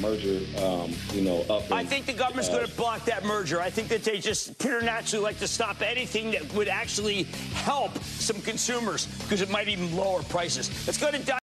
merger, um, you know, up. I think the government's uh, going to block that merger. I think that they just preternaturally like to stop anything that would actually help some consumers because it might even lower prices. Let's to.